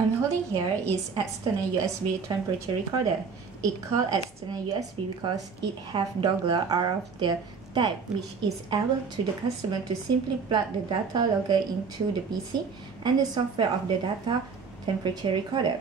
I'm holding here is external USB temperature recorder. It called external USB because it have dongle are of the type which is able to the customer to simply plug the data logger into the PC and the software of the data temperature recorder.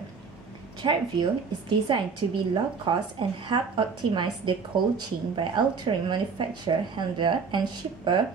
TrekView is designed to be low cost and help optimize the cold chain by altering manufacturer, handler, and shipper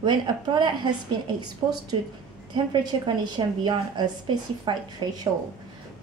when a product has been exposed to temperature condition beyond a specified threshold.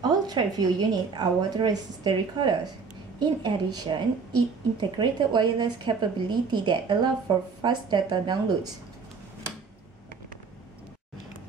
All TrekView units are water resistant recorders. In addition, it integrated wireless capability that allow for fast data downloads.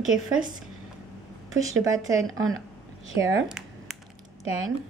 Okay, first push the button on here, then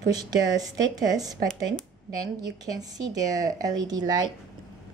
push the status button, then you can see the LED light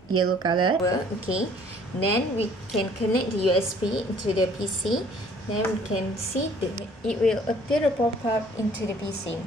yellow color. Okay, then we can connect the USB into the PC then we can see the, it will appear a pop-up into the PC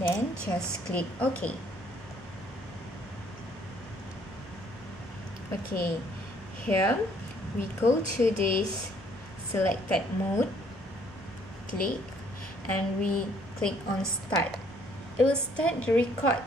then just click OK. Okay. Here we go to this selected mode. Click. And we click on start. It will start the record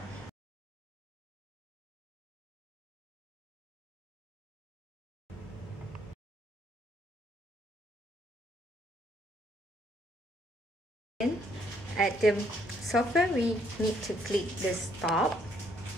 at the software we need to click the stop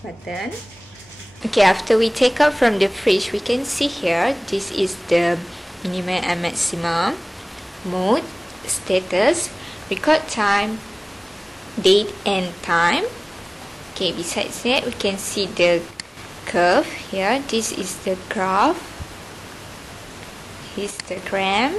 button. Okay after we take out from the fridge we can see here this is the minimum and maximum mode status record time date and time. Okay besides that we can see the curve here. This is the graph. Histogram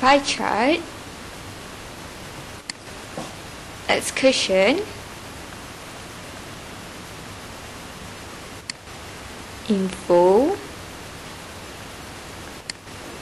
pie chart, excursion, info,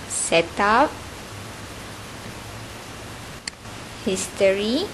setup, history,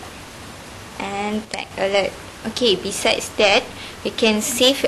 and tag uh, alert. Okay, besides that, we can save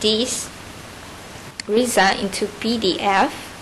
this result into PDF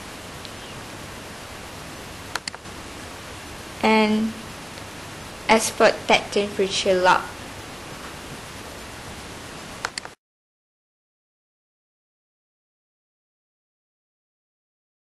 and export that temperature log